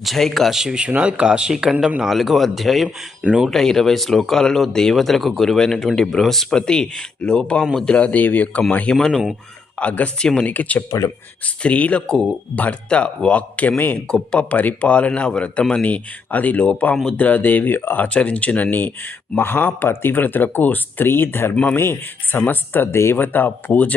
జై కాశీ విశ్వనాథ్. కాశీఖండం నాలుగవ అధ్యాయం నూట ఇరవై శ్లోకాలలో దేవతలకు గురువైనటువంటి బృహస్పతి లోపాముద్రాదేవి యొక్క మహిమను అగస్త్యమునికి చెప్పడం. స్త్రీలకు భర్త వాక్యమే గొప్ప పరిపాలనా వ్రతమని అది లోపాముద్రాదేవి ఆచరించినని. మహాపతివ్రతలకు స్త్రీ ధర్మమే సమస్త దేవతా పూజ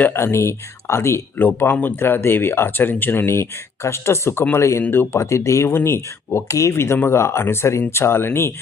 అని అది లోపాముద్రాదేవి ఆచరించునని. కష్ట సుఖముల ఎందు పతిదేవుని ఒకే విధముగా అనుసరించాలని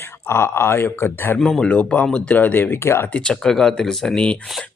ఆ యొక్క ధర్మము లోపాముద్రాదేవికి అతి చక్కగా తెలుసని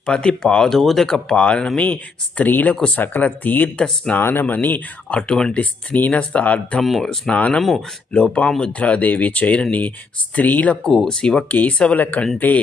పతి పాదోదక పాలనమే స్త్రీలకు సకల తీర్థ స్నానమని అటువంటి స్త్రీన స్థార్థము స్నానము లోపాముద్రాదేవి చేరని స్త్రీలకు శివకేశవుల కంటే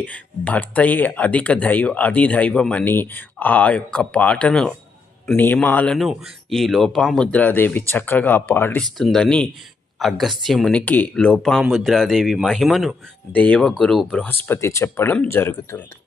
భర్తయే అధిక దైవ అధిదైవమని ఆ యొక్క పాటను నియమాలను ఈ లోపాముద్రాదేవి చక్కగా పాటిస్తుందని అగస్త్యమునికి లోపాముద్రాదేవి మహిమను దేవగురు బృహస్పతి చెప్పడం జరుగుతుంది.